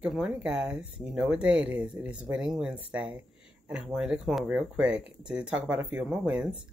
Good morning, guys. You know what day it is. It is Winning Wednesday. And I wanted to come on real quick to talk about a few of my wins.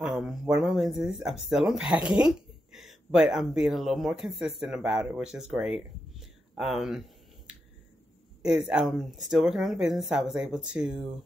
Um, one of my wins is I'm still unpacking, but I'm being a little more consistent about it, which is great. Um, is I'm still working on the business. I was able to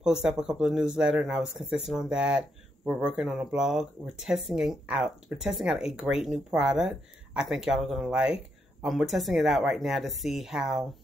post up a couple of newsletters and I was consistent on that. We're working on a blog. We're testing out we're testing out a great new product I think y'all are gonna like. Um, we're testing it out right now to see how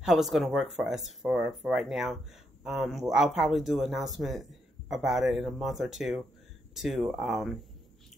how it's going to work for us for for right now. Um, I'll probably do an announcement about it in a month or two to um,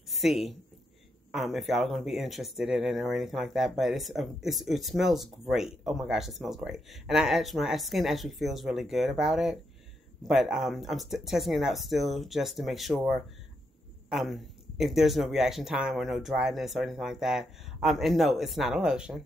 see um, if y'all are going to be interested in it or anything like that. But it's, uh, it's it smells great. Oh my gosh, it smells great. And I actually my skin actually feels really good about it. But um, I'm testing it out still just to make sure um, if there's no reaction time or no dryness or anything like that. Um, and no, it's not a lotion.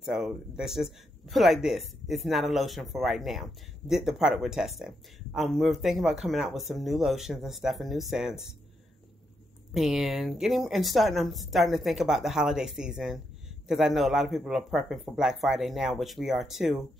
So let's just put like this. It's not a lotion for right now. The, the product we're testing. Um, we're thinking about coming out with some new lotions and stuff and new scents. And getting and starting, I'm starting to think about the holiday season because I know a lot of people are prepping for Black Friday now, which we are too.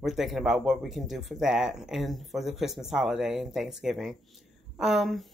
We're thinking about what we can do for that and for the Christmas holiday and Thanksgiving. Um,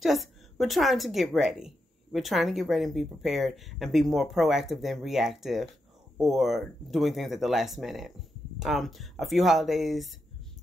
just we're trying to get ready. We're trying to get ready and be prepared and be more proactive than reactive or doing things at the last minute. Um, a few holidays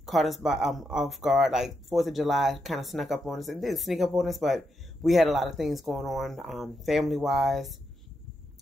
caught us by um, off guard, like Fourth of July kind of snuck up on us. It didn't sneak up on us, but we had a lot of things going on um, family wise.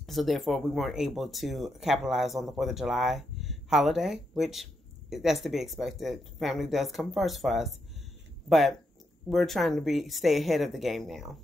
So therefore, we weren't able to capitalize on the Fourth of July holiday, which that's to be expected. Family does come first for us, but we're trying to be stay ahead of the game now.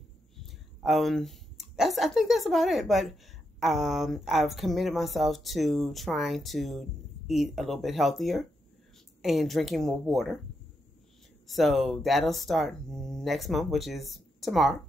Um, that's I think that's about it. But um, I've committed myself to trying to eat a little bit healthier and drinking more water. So that'll start next month, which is tomorrow.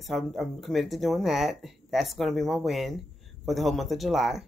So I'm, I'm committed to doing that. That's going to be my win for the whole month of July.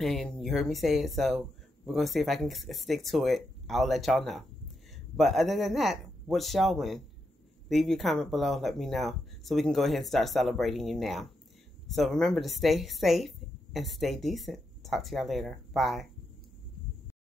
And you heard me say it, so we're going to see if I can stick to it. I'll let y'all know. But other than that, what's y'all win? Leave your comment below let me know so we can go ahead and start celebrating you now. So remember to stay safe and stay decent. Talk to y'all later. Bye.